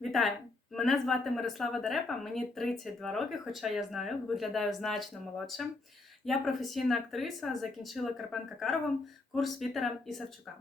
Вітаю! Мене звати Мирослава Дарепа, мені 32 роки, хоча я знаю, виглядаю значно молодше. Я професійна актриса, закінчила Карпенка Каровим курс Вітера і Савчука.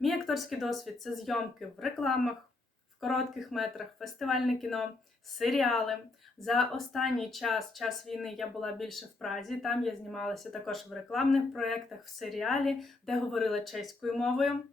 Мій акторський досвід це зйомки в рекламах, в коротких метрах, фестивальне кіно, серіали. За останній час, час війни, я була більше в Празі. Там я знімалася також в рекламних проєктах, в серіалі, де говорила чеською мовою.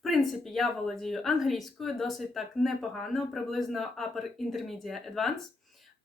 В принципі, я володію англійською досить так непогано, приблизно Upper Intermediate Advanced.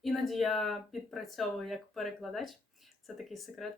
Іноді я підпрацьовую як перекладач, це такий секрет.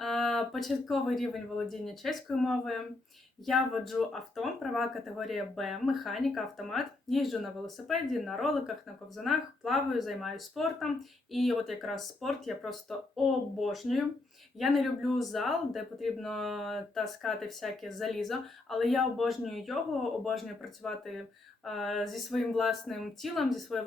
Е, Початковий рівень володіння чеською мовою. Я воджу авто, права категорія Б, механіка, автомат. Їжджу на велосипеді, на роликах, на ковзанах, плаваю, займаюся спортом. І от якраз спорт я просто обожнюю. Я не люблю зал, де потрібно таскати всяке залізо, але я обожнюю його, обожнюю працювати е, зі своїм власним тілом, зі своєю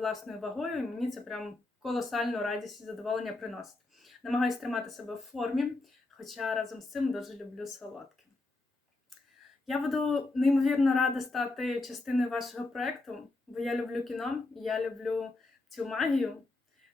власною вагою. І мені це прям колосальну радість і задоволення приносить. Намагаюсь тримати себе в формі, хоча разом з цим дуже люблю солодке. Я буду неймовірно рада стати частиною вашого проєкту, бо я люблю кіно, я люблю цю магію.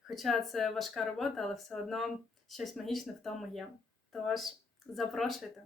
Хоча це важка робота, але все одно щось магічне в тому є. Тож запрошуйте.